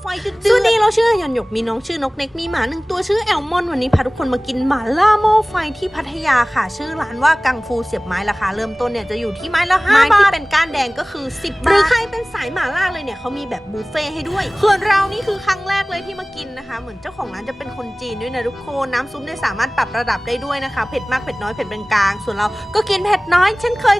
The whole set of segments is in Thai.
ไฟจะเดือดสวัสดีเราชื่อหยอนหยกมีน้องชื่อนกเน็กมีหมาหนึ่งตัวชื่อแอลมอนวันนี้พาทุกคนมากินหมาล่าหม้อไฟที่พัทยาค่ะ ชื่อร้านว่ากังฟูเสียบไม้ราคาเริ่มต้นเนี่ยจะอยู่ที่ไม้ละห้าบาทไม้ที่เป็นก้านแดงก็คือ 10บาทหรือใครเป็นสายหมาล่าเลยเนี่ยเขามีแบบบุฟเฟ่ให้ด้วยส่วนเรานี่คือครั้งแรกเลยที่มากินนะคะ เหมือนเจ้าของร้านจะเป็นคนจีนด้วยนะทุกคนน้ำซุปเนี่ยสามารถปรับระดับได้ด้วยนะคะเผ็ดมากเผ็ดน้อยเผ็ดเป็นกลาง ส่วนเราก็กินเผ็ดน้อยเช่นเคย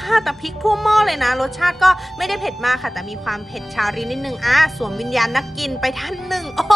ค่ะแต่พริกท่วมหม้อเลยนะ รสชาติก็ไม่ได้เผ็ดมากค่ะ แต่มีความเผ็ดชารินิดนึงอะสวมวิญญาณนักกินไปท่านหนึ่งโอ้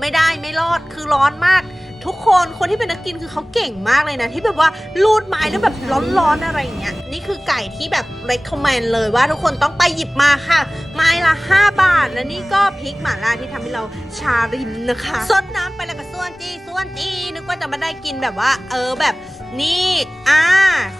ไม่ได้ไม่รอดคือร้อนมากทุกคนคนที่เป็นนักกินคือเขาเก่งมากเลยนะ ที่แบบว่าลูดไม้แล้วแบบร้อนๆอะไรอย่างเงี้ยนี่คือไก่ที่แบบ recommend เลยว่าทุกคนต้องไปหยิบมาค่ะ ไม้ละ 5 บาท และนี่ก็พริกหม่าล่าที่ทำให้เราชารินนะคะซดน้ำไปแล้วก็ส่วนจีส่วนจีนึกว่าจะมาได้กินแบบว่า เออแบบนี่อ่า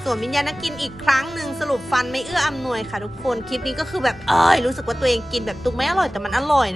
ส่วนวิญญาณนักกินอีกครั้งหนึ่งสรุปฟันไม่เอื้ออำนวยค่ะ ทุกคนคลิปนี้ก็คือแบบเอยรู้สึกว่าตัวเองกินแบบตุกไม่อร่อยแต่มันอร่อย